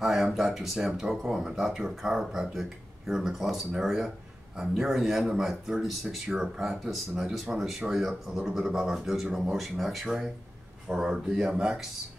Hi, I'm Dr. Sam Tocco. I'm a doctor of chiropractic here in the Clawson area. I'm nearing the end of my 36 year of practice and I just want to show you a little bit about our digital motion x-ray or our DMX.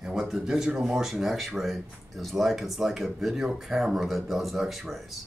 And what the digital motion x-ray is like, it's like a video camera that does x-rays.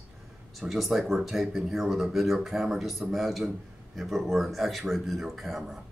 So just like we're taping here with a video camera, just imagine if it were an x-ray video camera.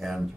And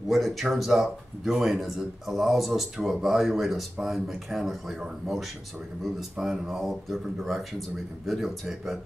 what it turns out doing is it allows us to evaluate a spine mechanically or in motion. So we can move the spine in all different directions and we can videotape it.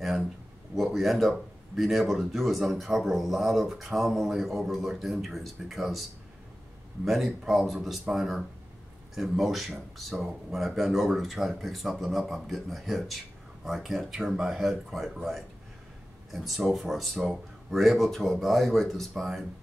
And what we end up being able to do is uncover a lot of commonly overlooked injuries because many problems with the spine are in motion. So when I bend over to try to pick something up, I'm getting a hitch or I can't turn my head quite right and so forth. So we're able to evaluate the spine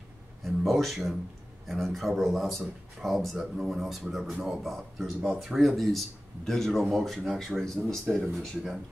in motion and uncover lots of problems that no one else would ever know about. There's about three of these digital motion x-rays in the state of Michigan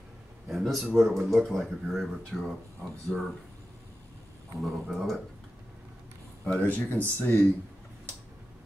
and this is what it would look like if you're able to uh, observe a little bit of it. But as you can see,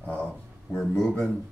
uh, we're moving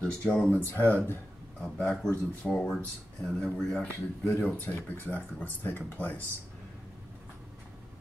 this gentleman's head uh, backwards and forwards and then we actually videotape exactly what's taking place.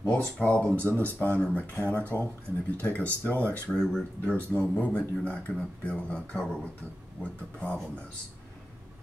Most problems in the spine are mechanical, and if you take a still x-ray where there's no movement, you're not going to be able to uncover what the, what the problem is.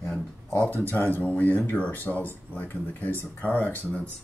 And oftentimes when we injure ourselves, like in the case of car accidents,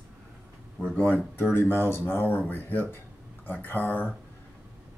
we're going 30 miles an hour and we hit a car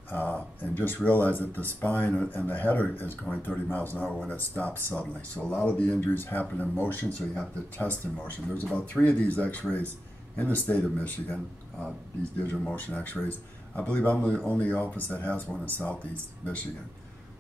uh, and just realize that the spine and the head is going 30 miles an hour when it stops suddenly. So a lot of the injuries happen in motion, so you have to test in motion. There's about three of these x-rays in the state of Michigan, uh, these digital motion x-rays. I believe I'm the only office that has one in southeast Michigan.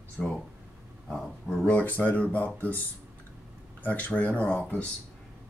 So uh, we're real excited about this x-ray in our office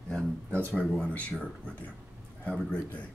and that's why we want to share it with you. Have a great day.